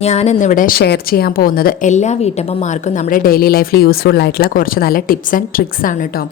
ഞാനിന്നിവിടെ ഷെയർ ചെയ്യാൻ പോകുന്നത് എല്ലാ വീട്ടമ്മമാർക്കും നമ്മുടെ ഡെയിലി ലൈഫിൽ യൂസ്ഫുൾ ആയിട്ടുള്ള കുറച്ച് നല്ല ടിപ്സ് ആൻഡ് ട്രിക്സ് ആണ് കേട്ടോ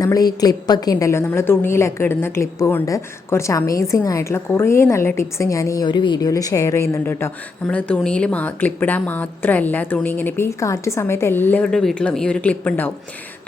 നമ്മൾ ഈ ക്ലിപ്പൊക്കെ ഉണ്ടല്ലോ നമ്മൾ തുണിയിലൊക്കെ ഇടുന്ന ക്ലിപ്പ് കൊണ്ട് കുറച്ച് അമേസിങ് ആയിട്ടുള്ള കുറേ നല്ല ടിപ്സ് ഞാൻ ഈ ഒരു വീഡിയോയിൽ ഷെയർ ചെയ്യുന്നുണ്ട് കേട്ടോ നമ്മൾ തുണിയിൽ മാ ക്ലിപ്പിടാൻ മാത്രമല്ല തുണി ഇങ്ങനെ ഇപ്പോൾ ഈ കാറ്റ് സമയത്ത് എല്ലാവരുടെ വീട്ടിലും ഈ ഒരു ക്ലിപ്പ് ഉണ്ടാവും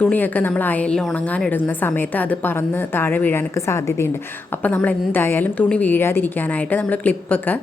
തുണിയൊക്കെ നമ്മൾ അയലിൽ ഉണങ്ങാനിടുന്ന സമയത്ത് അത് പറന്ന് താഴെ വീഴാനൊക്കെ സാധ്യതയുണ്ട്. അപ്പോൾ നമ്മൾ എന്തായാലും തുണി വീഴാതിരിക്കാനായിട്ട് നമ്മൾ ക്ലിപ്പൊക്കെ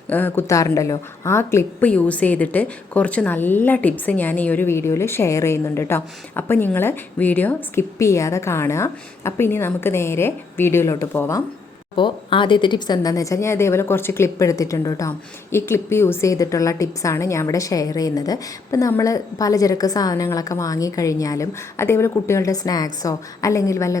കുത്താറുണ്ടല്ലോ. ആ ക്ലിപ്പ് യൂസ് ചെയ്തിട്ട് കുറച്ച് നല്ല ടിപ്സ് ഞാൻ ഈ ഒരു വീഡിയോയിൽ ഷെയർ ചെയ്യുന്നുണ്ട് കേട്ടോ അപ്പോൾ നിങ്ങൾ വീഡിയോ സ്കിപ്പ് ചെയ്യാതെ കാണുക. അപ്പോൾ ഇനി നമുക്ക് നേരെ വീഡിയോയിലോട്ട് പോവാം. അപ്പോൾ ആദ്യത്തെ ടിപ്സ് എന്താണെന്ന് വെച്ചാൽ ഞാൻ ഇതേപോലെ കുറച്ച് ക്ലിപ്പ് എടുത്തിട്ടുണ്ട് കേട്ടോ ഈ ക്ലിപ്പ് യൂസ് ചെയ്തിട്ടുള്ള ടിപ്സാണ് ഞാൻ ഇവിടെ ഷെയർ ചെയ്യുന്നത്. ഇപ്പം നമ്മൾ പലചരക്ക് സാധനങ്ങളൊക്കെ വാങ്ങിക്കഴിഞ്ഞാലും അതേപോലെ കുട്ടികളുടെ സ്നാക്സോ അല്ലെങ്കിൽ വല്ല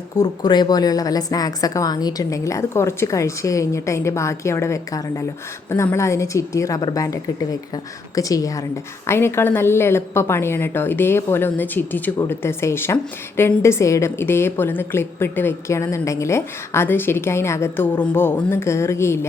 കുറുക്കുറെ പോലെയുള്ള വല്ല സ്നാക്സൊക്കെ വാങ്ങിയിട്ടുണ്ടെങ്കിൽ അത് കുറച്ച് കഴിച്ച് കഴിഞ്ഞിട്ട് അതിന്റെ ബാക്കി അവിടെ വെക്കാറുണ്ടല്ലോ. അപ്പം നമ്മൾ അതിനെ ചിറ്റി റബ്ബർ ബാൻഡൊക്കെ ഇട്ട് വെക്കുക ഒക്കെ ചെയ്യാറുണ്ട്. അതിനേക്കാൾ നല്ല എളുപ്പ പണിയാണ് കേട്ടോ ഇതേപോലെ ഒന്ന് ചിറ്റിച്ച് കൊടുത്ത ശേഷം രണ്ട് സൈഡും ഇതേപോലെ ഒന്ന് ക്ലിപ്പ് ഇട്ട് വെക്കുകയാണെന്നുണ്ടെങ്കിൽ അത് ശരിക്കും അതിനകത്ത് ഊറുമ്പോൾ ഒന്നും കയറുകയില്ല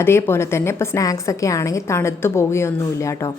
അതേപോലെ തന്നെ ഇപ്പോൾ സ്നാക്സ് ഒക്കെ ആണെങ്കിൽ തണുത്ത് പോവുകയൊന്നുമില്ല കേട്ടോ.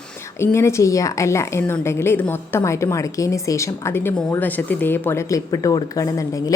ഇങ്ങനെ ചെയ്യുക അല്ല എന്നുണ്ടെങ്കിൽ ഇത് മൊത്തമായിട്ട് മടക്കിയതിന് ശേഷം അതിന്റെ മോൾ വശത്ത് ഇതേപോലെ ക്ലിപ്പിട്ട് കൊടുക്കുകയാണെന്നുണ്ടെങ്കിൽ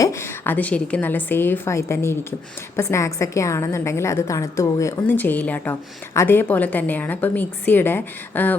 അത് ശരിക്കും നല്ല സേഫായി തന്നെ ഇരിക്കും. ഇപ്പോൾ സ്നാക്സ് ഒക്കെ ആണെന്നുണ്ടെങ്കിൽ അത് തണുത്ത് പോവുകയോ ഒന്നും ചെയ്യില്ല കേട്ടോ. അതേപോലെ തന്നെയാണ് ഇപ്പോൾ മിക്സിയുടെ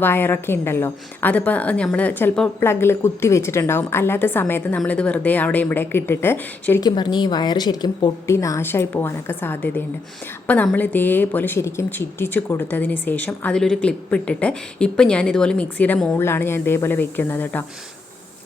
വയറൊക്കെ ഉണ്ടല്ലോ. അതിപ്പോൾ നമ്മൾ ചിലപ്പോൾ പ്ലഗിൽ കുത്തി വെച്ചിട്ടുണ്ടാവും. അല്ലാത്ത സമയത്ത് നമ്മളിത് വെറുതെ അവിടെ ഇവിടെയൊക്കെ ഇട്ടിട്ട് ശരിക്കും പറഞ്ഞ് ഈ വയർ ശരിക്കും പൊട്ടി നാശമായി പോകാനൊക്കെ സാധ്യതയുണ്ട്. അപ്പോൾ നമ്മൾ ഇതേപോലെ ശരിക്കും ചിറ്റിച്ച് കൊടുത്തതിന് ശേഷം അതിലൊരു ക്ലിപ്പ് ഇട്ടിട്ട് ഇപ്പം ഞാൻ ഇതുപോലെ മിക്സിയുടെ മുകളിലാണ് ഞാൻ ഇതേപോലെ വെക്കുന്നത് കേട്ടോ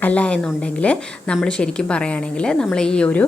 അല്ല എന്നുണ്ടെങ്കിൽ നമ്മൾ ശരിക്കും പറയുകയാണെങ്കിൽ നമ്മൾ ഈ ഒരു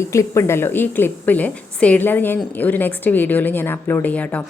ഈ ക്ലിപ്പ് ഉണ്ടല്ലോ ഈ ക്ലിപ്പിൽ സൈഡിൽ അത് ഞാൻ ഒരു നെക്സ്റ്റ് വീഡിയോയിൽ ഞാൻ അപ്ലോഡ് ചെയ്യാം കേട്ടോ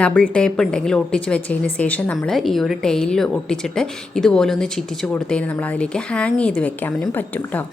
ഡബിൾ ടേപ്പ് ഉണ്ടെങ്കിൽ ഒട്ടിച്ച് വെച്ചതിന് ശേഷം നമ്മൾ ഈ ഒരു ടൈലിൽ ഒട്ടിച്ചിട്ട് ഇതുപോലെ ഒന്ന് ചിറ്റിച്ച് കൊടുത്തതിന് നമ്മൾ അതിലേക്ക് ഹാങ് ചെയ്ത് വെക്കാനും പറ്റും കേട്ടോ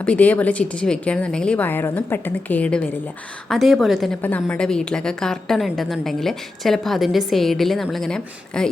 അപ്പോൾ ഇതേപോലെ ചിറ്റിച്ച് വെക്കുകയാണെന്നുണ്ടെങ്കിൽ ഈ വയറൊന്നും പെട്ടെന്ന് കേട് വരില്ല. അതേപോലെ തന്നെ ഇപ്പോൾ നമ്മുടെ വീട്ടിലൊക്കെ കർട്ടൺ ഉണ്ടെന്നുണ്ടെങ്കിൽ ചിലപ്പോൾ അതിന്റെ സൈഡിൽ നമ്മളിങ്ങനെ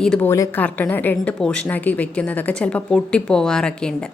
ഇതുപോലെ കർട്ടൺ രണ്ട് പോർഷനാക്കി വെക്കുന്നതൊക്കെ ചിലപ്പോൾ പൊട്ടിപ്പോവാറൊക്കെ ഉണ്ട്.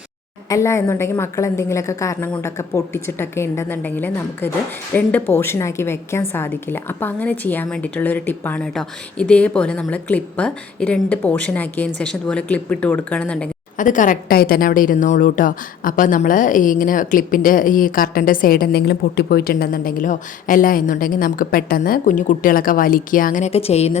അല്ല എന്നുണ്ടെങ്കിൽ മക്കൾ എന്തെങ്കിലുമൊക്കെ കാരണം കൊണ്ടൊക്കെ പൊട്ടിച്ചിട്ടൊക്കെ ഉണ്ടെന്നുണ്ടെങ്കിൽ നമുക്കിത് രണ്ട് പോർഷനാക്കി വെക്കാൻ സാധിക്കില്ല. അപ്പോൾ അങ്ങനെ ചെയ്യാൻ വേണ്ടിയിട്ടുള്ള ഒരു ടിപ്പാണ് കേട്ടോ. ഇതേപോലെ നമ്മൾ ക്ലിപ്പ് ഈ രണ്ട് പോർഷനാക്കിയതിന് ശേഷം ഇതുപോലെ ക്ലിപ്പ് ഇട്ട് കൊടുക്കുകയാണെന്നുണ്ടെങ്കിൽ അത് കറക്റ്റായി തന്നെ അവിടെ ഇരുന്നോളൂ കേട്ടോ അപ്പോൾ നമ്മൾ ഇങ്ങനെ ക്ലിപ്പിന്റെ ഈ കർട്ടന്റെ സൈഡ് എന്തെങ്കിലും പൊട്ടിപ്പോയിട്ടുണ്ടെന്നുണ്ടെങ്കിലോ അല്ല എന്നുണ്ടെങ്കിൽ നമുക്ക് പെട്ടെന്ന് കുഞ്ഞു കുട്ടികളൊക്കെ വലിക്കുക അങ്ങനെയൊക്കെ ചെയ്യുന്ന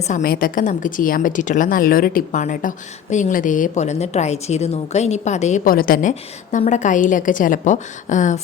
സമയത്തൊക്കെ നമുക്ക് ചെയ്യാൻ പറ്റിയിട്ടുള്ള നല്ലൊരു ടിപ്പാണ് കേട്ടോ അപ്പോൾ നിങ്ങൾ ഇതേപോലെ ഒന്ന് ട്രൈ ചെയ്ത് നോക്കുക. ഇനിയിപ്പോൾ അതേപോലെ തന്നെ നമ്മുടെ കയ്യിലൊക്കെ ചിലപ്പോൾ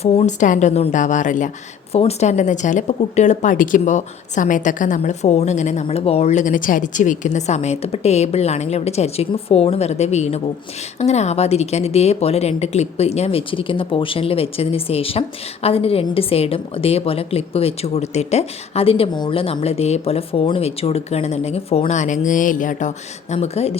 ഫോൺ സ്റ്റാൻഡൊന്നും ഉണ്ടാവാറില്ല. ഫോൺ സ്റ്റാൻഡ് എന്ന് വെച്ചാൽ ഇപ്പോൾ കുട്ടികൾ പഠിക്കുമ്പോൾ സമയത്തൊക്കെ നമ്മൾ ഫോൺ ഇങ്ങനെ നമ്മൾ വോളിൽ ഇങ്ങനെ ചരിച്ച് വെക്കുന്ന സമയത്ത് ഇപ്പോൾ ടേബിളിലാണെങ്കിൽ ഇവിടെ ചരിച്ച് വെക്കുമ്പോൾ ഫോൺ വെറുതെ വീണ് പോകും അങ്ങനെ ആവാതിരിക്കാൻ ഇതേപോലെ രണ്ട് ക്ലിപ്പ് ഞാൻ വെച്ചിരിക്കുന്ന പോർഷനിൽ വെച്ചതിന് ശേഷം അതിന് രണ്ട് സൈഡും ഇതേപോലെ ക്ലിപ്പ് വെച്ച് കൊടുത്തിട്ട് അതിന്റെ മുകളിൽ നമ്മൾ ഇതേപോലെ ഫോൺ വെച്ച് കൊടുക്കുകയാണെന്നുണ്ടെങ്കിൽ ഫോൺ അനങ്ങുകയില്ല കേട്ടോ. നമുക്ക് ഇത്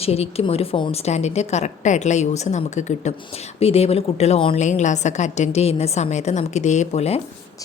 ശരിക്കും ഒരു ഫോൺ സ്റ്റാൻഡിന്റെ കറക്റ്റായിട്ടുള്ള യൂസ് നമുക്ക് കിട്ടും. അപ്പോൾ ഇതേപോലെ കുട്ടികൾ ഓൺലൈൻ ക്ലാസ്സൊക്കെ അറ്റൻഡ് ചെയ്യുന്ന സമയത്ത് നമുക്ക് ഇതേപോലെ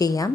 ചെയ്യാം.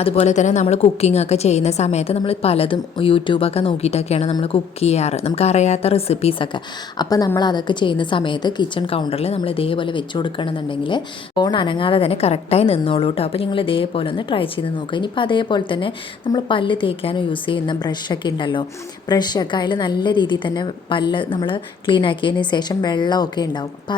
അതുപോലെ തന്നെ നമ്മൾ കുക്കിംഗ് ഒക്കെ ചെയ്യുന്ന സമയത്ത് നമ്മൾ പലതും യൂട്യൂബൊക്കെ നോക്കിയിട്ടൊക്കെയാണ് നമ്മൾ കുക്ക് ചെയ്യാറ്. നമുക്ക് അറിയാത്ത റെസിപ്പീസൊക്കെ അപ്പോൾ നമ്മൾ അതൊക്കെ ചെയ്യുന്ന സമയത്ത് കിച്ചൺ കൗണ്ടറിൽ നമ്മൾ ഇതേപോലെ വെച്ച് കൊടുക്കണമെന്നുണ്ടെങ്കിൽ ഫോൺ അനങ്ങാതെ തന്നെ കറക്റ്റായി നിന്നോളൂ കേട്ടോ അപ്പോൾ നിങ്ങൾ ഇതേപോലെ ഒന്ന് ട്രൈ ചെയ്ത് നോക്കുക ഇനിയിപ്പോൾ അതേപോലെ തന്നെ നമ്മൾ പല്ല് തേക്കാനും യൂസ് ചെയ്യുന്ന ബ്രഷൊക്കെ ഉണ്ടല്ലോ. ബ്രഷൊക്കെ അതിൽ നല്ല രീതിയിൽ തന്നെ പല്ല് നമ്മൾ ക്ലീൻ ആക്കിയതിന് ശേഷം വെള്ളമൊക്കെ ഉണ്ടാവും. അപ്പോൾ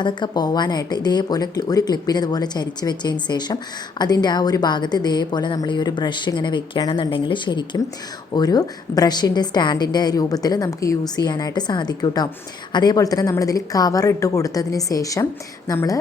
അതൊക്കെ പോവാനായിട്ട് ഇതേപോലെ ഒരു ക്ലിപ്പിൽ ഇതുപോലെ ചരിച്ച് വെച്ചതിന് ശേഷം അതിന്റെ ആ ഒരു ഭാഗത്ത് ഇതേപോലെ നമ്മൾ ഈ ഒരു ഒരു ബ്രഷ് ഇങ്ങനെ വെക്കുകയാണെന്നുണ്ടെങ്കിൽ ശരിക്കും ഒരു ബ്രഷിന്റെ സ്റ്റാൻഡിന്റെ രൂപത്തിൽ നമുക്ക് യൂസ് ചെയ്യാനായിട്ട് സാധിക്കും കേട്ടോ അതേപോലെ തന്നെ നമ്മളിതിൽ കവർ ഇട്ട് കൊടുത്തതിന് ശേഷം നമ്മൾ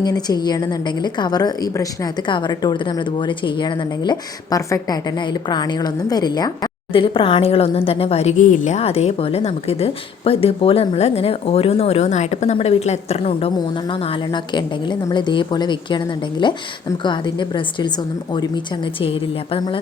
ഇങ്ങനെ ചെയ്യുകയാണെന്നുണ്ടെങ്കിൽ കവർ ഈ ബ്രഷിനകത്ത് കവർ ഇട്ട് കൊടുത്തിട്ട് നമ്മളിതുപോലെ ചെയ്യുകയാണെന്നുണ്ടെങ്കിൽ പെർഫെക്റ്റ് ആയിട്ട് തന്നെ അതിൽ പ്രാണികളൊന്നും വരില്ല. ഇതിൽ പ്രാണികളൊന്നും തന്നെ വരികയില്ല. അതേപോലെ നമുക്കിത് ഇപ്പോൾ ഇതേപോലെ നമ്മൾ ഇങ്ങനെ ഓരോന്നോരോന്നായിട്ട് ഇപ്പോൾ നമ്മുടെ വീട്ടിൽ എത്ര എണ്ണം ഉണ്ടോ? മൂന്നെണ്ണോ നാലെണ്ണോ ഒക്കെ ഉണ്ടെങ്കിൽ നമ്മൾ ഇതേപോലെ വെക്കുകയാണെന്നുണ്ടെങ്കിൽ നമുക്ക് അതിന്റെ ബ്രസ്റ്റിൽസ് ഒന്നും ഒരുമിച്ച് അങ്ങ് ചേരില്ല. അപ്പോൾ നമ്മൾ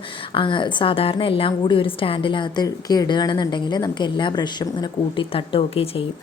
സാധാരണ എല്ലാം കൂടി ഒരു സ്റ്റാൻഡിനകത്തേക്ക് ഇടുകയാണെന്നുണ്ടെങ്കിൽ നമുക്ക് എല്ലാ ബ്രഷും ഇങ്ങനെ കൂട്ടി തട്ടുകയൊക്കെ ചെയ്യും.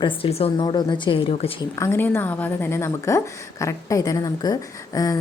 ബ്രസ്റ്റിൽസ് ഒന്നോടൊന്ന് ചേരുകയൊക്കെ ചെയ്യും. അങ്ങനെയൊന്നും ആവാതെ തന്നെ നമുക്ക് കറക്റ്റായി തന്നെ നമുക്ക്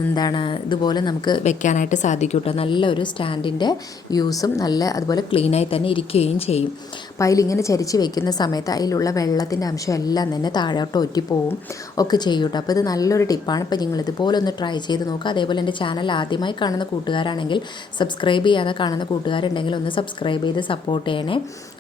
എന്താണ് ഇതുപോലെ നമുക്ക് വെക്കാനായിട്ട് സാധിക്കും കേട്ടോ. നല്ലൊരു സ്റ്റാൻഡിന്റെ യൂസും നല്ല അതുപോലെ ഇതുപോലെ ക്ലീനായി തന്നെ ഇരിക്കുകയും ചെയ്യും. അപ്പോൾ അതിലിങ്ങനെ ചരിച്ച് വെക്കുന്ന സമയത്ത് അതിലുള്ള വെള്ളത്തിന്റെ അംശം എല്ലാം തന്നെ താഴോട്ട് ഒറ്റിപ്പോവും ഒക്കെ ചെയ്യും അപ്പോൾ ഇത് നല്ലൊരു ടിപ്പാണ് അപ്പോൾ നിങ്ങൾ ഇതുപോലെ ഒന്ന് ട്രൈ ചെയ്ത് നോക്കുക. അതേപോലെ എന്റെ ചാനൽ ആദ്യമായി കാണുന്ന കൂട്ടുകാരാണെങ്കിൽ സബ്സ്ക്രൈബ് ചെയ്യാതെ കാണുന്ന കൂട്ടുകാരുണ്ടെങ്കിൽ ഒന്ന് സബ്സ്ക്രൈബ് ചെയ്ത് സപ്പോർട്ട് ചെയ്യണേ.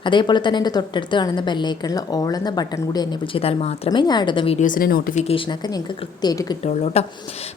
അതേപോലെ തന്നെ എന്റെ തൊട്ടടുത്ത് കാണുന്ന ബെല്ലൈക്കണിൽ ഓൾ എന്ന ബട്ടൺ കൂടി എനേബിൾ ചെയ്താൽ മാത്രമേ ഞാൻ ഇടുന്ന വീഡിയോസിന്റെ നോട്ടിഫിക്കേഷനൊക്കെ നിങ്ങൾക്ക് കൃത്യമായിട്ട് കിട്ടുള്ളൂ കേട്ടോ.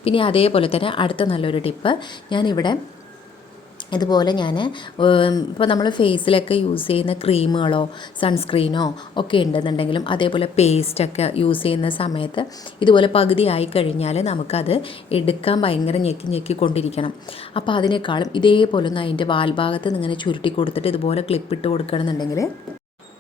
പിന്നെ അതേപോലെ തന്നെ അടുത്ത നല്ലൊരു ടിപ്പ് ഞാനിവിടെ ഇതുപോലെ ഞാൻ ഇപ്പോൾ നമ്മൾ ഫേസിലൊക്കെ യൂസ് ചെയ്യുന്ന ക്രീമുകളോ സൺസ്ക്രീനോ ഒക്കെ ഉണ്ടെന്നുണ്ടെങ്കിലും അതേപോലെ പേസ്റ്റൊക്കെ യൂസ് ചെയ്യുന്ന സമയത്ത് ഇതുപോലെ പകുതി ആയി കഴിഞ്ഞാൽ നമുക്കത് എടുക്കാൻ ഭയങ്കര ഞെക്കി ഞെക്കി കൊണ്ടിരിക്കണം. അപ്പോൾ അതിനേക്കാളും ഇതേപോലെ ഒന്ന് അതിന്റെ വാൽഭാഗത്ത് നിന്ന് ഇങ്ങനെ ചുരുട്ടി കൊടുത്തിട്ട് ഇതുപോലെ ക്ലിപ്പ് ഇട്ട് കൊടുക്കണമെന്നുണ്ടെങ്കിൽ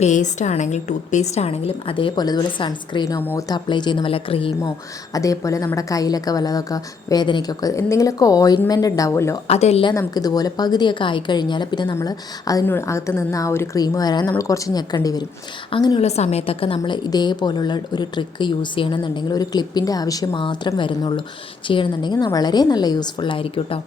പേസ്റ്റ് ആണെങ്കിലും ടൂത്ത് പേസ്റ്റ് ആണെങ്കിലും അതേപോലെ അതുപോലെ സൺസ്ക്രീനോ മുഖത്ത് അപ്ലൈ ചെയ്യുന്ന വല്ല ക്രീമോ അതേപോലെ നമ്മുടെ കയ്യിലൊക്കെ വല്ലതൊക്കെ വേദനയ്ക്കൊക്കെ എന്തെങ്കിലുമൊക്കെ ഓയിൻമെന്റ് ഉണ്ടാവുമല്ലോ അതെല്ലാം നമുക്ക് ഇതുപോലെ പകുതിയൊക്കെ ആയിക്കഴിഞ്ഞാൽ പിന്നെ നമ്മൾ അതിന് അകത്ത് നിന്ന് ആ ഒരു ക്രീം വരാൻ നമ്മൾ കുറച്ച് ഞെക്കേണ്ടി വരും. അങ്ങനെയുള്ള സമയത്തൊക്കെ നമ്മൾ ഇതേപോലുള്ള ഒരു ട്രിക്ക് യൂസ് ചെയ്യണമെന്നുണ്ടെങ്കിൽ ഒരു ക്ലിപ്പിന്റെ ആവശ്യം മാത്രം വരുന്നുള്ളൂ. ചെയ്യണമെന്നുണ്ടെങ്കിൽ വളരെ നല്ല യൂസ്ഫുൾ ആയിരിക്കും കേട്ടോ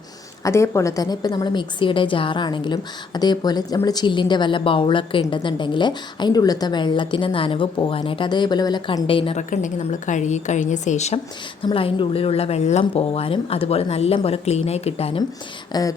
അതേപോലെ തന്നെ ഇപ്പോൾ നമ്മൾ മിക്സിയുടെ ജാറാണെങ്കിലും അതേപോലെ നമ്മൾ ചില്ലിന്റെ വല്ല ബൗളൊക്കെ ഉണ്ടെന്നുണ്ടെങ്കിൽ അതിന്റെ ഉള്ളിലത്തെ വെള്ളത്തിന്റെ നനവ് പോകാനായിട്ട് അതേപോലെ വല്ല കണ്ടെയ്നറൊക്കെ ഉണ്ടെങ്കിൽ നമ്മൾ കഴുകി കഴിഞ്ഞ ശേഷം നമ്മൾ അതിന്റെ ഉള്ളിലുള്ള വെള്ളം പോകാനും അതുപോലെ നല്ല പോലെ ക്ലീനായി കിട്ടാനും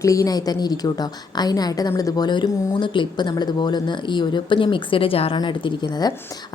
ക്ലീനായി തന്നെ ഇരിക്കും കേട്ടോ. അതിനായിട്ട് നമ്മൾ ഇതുപോലെ ഒരു മൂന്ന് ക്ലിപ്പ് നമ്മൾ ഇതുപോലെ ഒന്ന് ഈ ഒരു ഇപ്പം ഞാൻ മിക്സിയുടെ ജാറാണ് എടുത്തിരിക്കുന്നത്.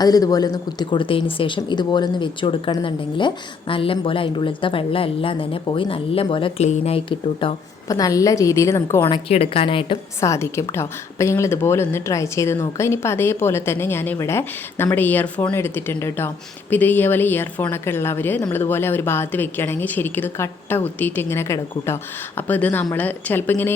അതിലിതുപോലെ ഒന്ന് കുത്തി കൊടുത്തതിന് ശേഷം ഇതുപോലെ ഒന്ന് വെച്ച് കൊടുക്കണമെന്നുണ്ടെങ്കിൽ നല്ല പോലെ അതിന്റെ ഉള്ളിലത്തെ വെള്ളം എല്ലാം തന്നെ പോയി നല്ല പോലെ ക്ലീനായി കിട്ടും കേട്ടോ. അപ്പോൾ നല്ല രീതിയിൽ നമുക്ക് ഉണക്കിയെടുക്കാനായിട്ടും സാധിക്കും കേട്ടോ അപ്പോൾ ഞങ്ങൾ ഇതുപോലെ ഒന്ന് ട്രൈ ചെയ്ത് നോക്കുക. ഇനിയിപ്പോൾ അതേപോലെ തന്നെ ഞാനിവിടെ നമ്മുടെ ഇയർഫോൺ എടുത്തിട്ടുണ്ട് കേട്ടോ അപ്പോൾ ഇത് ഇതേപോലെ ഇയർഫോണൊക്കെ ഉള്ളവർ നമ്മളിതുപോലെ ഒരു ഭാഗത്ത് വെക്കുകയാണെങ്കിൽ ശരിക്കും ഇത് കട്ട കുത്തിയിട്ട് ഇങ്ങനെ കിടക്കും കേട്ടോ അപ്പോൾ ഇത് നമ്മൾ ചിലപ്പോൾ ഇങ്ങനെ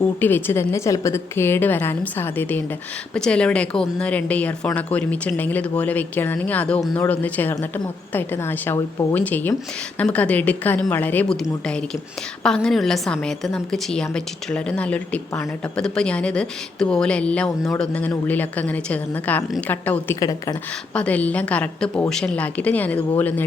കൂട്ടി വെച്ച് തന്നെ ചിലപ്പോൾ ഇത് കേട് വരാനും സാധ്യതയുണ്ട്. അപ്പോൾ ചിലവിടെയൊക്കെ ഒന്ന് രണ്ട് ഇയർഫോണൊക്കെ ഒരുമിച്ചുണ്ടെങ്കിൽ ഇതുപോലെ വെക്കുകയാണെന്നുണ്ടെങ്കിൽ അത് ഒന്നോടൊന്ന് ചേർന്നിട്ട് മൊത്തമായിട്ട് നാശമായി പോവുകയും ചെയ്യും. നമുക്കത് എടുക്കാനും വളരെ ബുദ്ധിമുട്ടായിരിക്കും. അപ്പോൾ അങ്ങനെയുള്ള സമയത്ത് നമുക്ക് ചെയ്യാൻ പറ്റിയിട്ടുള്ള ഒരു നല്ലൊരു ടിപ്പാണ് കേട്ടോ. അപ്പോൾ ഇതിപ്പോൾ ഞാനിത് ഇതുപോലെ എല്ലാം ഒന്നോടൊന്ന് ഇങ്ങനെ ഉള്ളിലൊക്കെ അങ്ങനെ ചേർന്ന് കട്ട ഒത്തി കിടക്കുകയാണ് അപ്പോൾ അതെല്ലാം കറക്റ്റ് പോർഷനിലാക്കിയിട്ട് ഞാനിതുപോലെ ഒന്ന്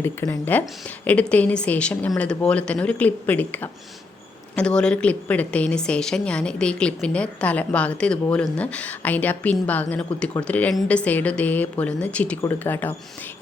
എടുക്കുന്നുണ്ട്. എടുത്തതിന് ശേഷം നമ്മളിതുപോലെ തന്നെ ഒരു ക്ലിപ്പ് എടുക്കുക. അതുപോലെ ഒരു ക്ലിപ്പ് എടുത്തതിന് ശേഷം ഞാൻ ഇത് ഈ ക്ലിപ്പിന്റെ തല ഭാഗത്ത് ഇതുപോലൊന്ന് അതിന്റെ ആ പിൻ ഭാഗം ഇങ്ങനെ കുത്തി കൊടുത്തിട്ട് രണ്ട് സൈഡ് ഇതേപോലെ ഒന്ന് ചുറ്റി കൊടുക്കുക കേട്ടോ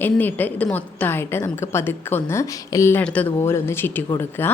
എന്നിട്ട് ഇത് മൊത്തമായിട്ട് നമുക്ക് പതുക്കെ ഒന്ന് എല്ലായിടത്തും ഇതുപോലെ ഒന്ന് ചുറ്റി കൊടുക്കുക.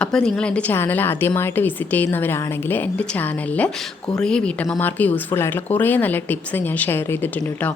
അപ്പോൾ നിങ്ങൾ എന്റെ ചാനൽ ആദ്യമായിട്ട് വിസിറ്റ് ചെയ്യുന്നവരാണെങ്കിൽ എന്റെ ചാനലിൽ കുറേ വീട്ടമ്മമാർക്ക് യൂസ്ഫുൾ ആയിട്ടുള്ള കുറേ നല്ല ടിപ്സ് ഞാൻ ഷെയർ ചെയ്തിട്ടുണ്ട് കേട്ടോ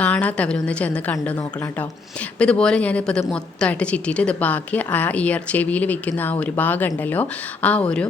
കാണാത്തവരൊന്ന് ചെന്ന് കണ്ടു നോക്കണം കേട്ടോ അപ്പോൾ ഇതുപോലെ ഞാനിപ്പോൾ ഇത് മൊത്തമായിട്ട് ചിറ്റിയിട്ട് ഇത് ബാക്കി ആ ഇയർ ചെവിയിൽ വെക്കുന്ന ആ ഒരു ഭാഗം ഉണ്ടല്ലോ ആ ഒരു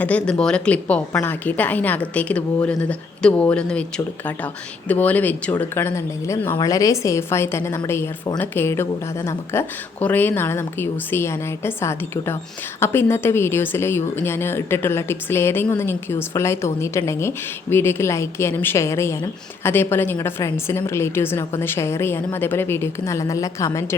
അത് ഇതുപോലെ ക്ലിപ്പ് ഓപ്പൺ ആക്കിയിട്ട് അതിനകത്തേക്ക് ഇതുപോലെ ഒന്ന് ഇതുപോലെ ഒന്ന് വെച്ച് കൊടുക്കുക കേട്ടോ ഇതുപോലെ വെച്ച് കൊടുക്കുകയാണെന്നുണ്ടെങ്കിൽ വളരെ സേഫായി തന്നെ നമ്മുടെ ഇയർഫോൺ കേടുകൂടാതെ നമുക്ക് കുറേ നാൾ നമുക്ക് യൂസ് ചെയ്യാനായിട്ട് സാധിക്കും കേട്ടോ അപ്പോൾ ഇന്നത്തെ വീഡിയോസിൽ ഞാൻ ഇട്ടിട്ടുള്ള ടിപ്സിൽ ഏതെങ്കിലും ഒന്ന് നിങ്ങൾക്ക് യൂസ്ഫുള്ളായി തോന്നിയിട്ടുണ്ടെങ്കിൽ വീഡിയോയ്ക്ക് ലൈക്ക് ചെയ്യാനും ഷെയർ ചെയ്യാനും അതേപോലെ നിങ്ങളുടെ ഫ്രണ്ട്സിനും റിലേറ്റീവ്സിനും ഒക്കെ ഒന്ന് ഷെയർ ചെയ്യാനും അതേപോലെ വീഡിയോയ്ക്ക് നല്ല നല്ല കമന്റ്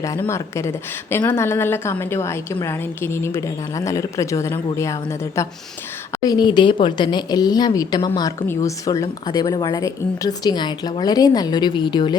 ഇടാനും മറക്കരുത്. നിങ്ങൾ നല്ല നല്ല കമന്റ് വായിക്കുമ്പോഴാണ് എനിക്ക് ഇനിയും വിടാനുള്ള നല്ലൊരു പ്രചോദനം കൂടിയാവുന്നത് കേട്ടോ അപ്പോൾ ഇനി ഇതേപോലെ തന്നെ എല്ലാ വീട്ടമ്മമാർക്കും യൂസ്ഫുള്ളും അതേപോലെ വളരെ ഇൻട്രസ്റ്റിംഗ് ആയിട്ടുള്ള വളരെ നല്ലൊരു വീഡിയോയിൽ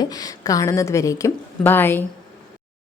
കാണുന്നത് വരേക്കും. ബായ്